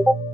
you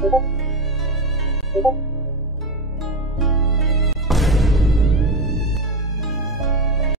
Thank you.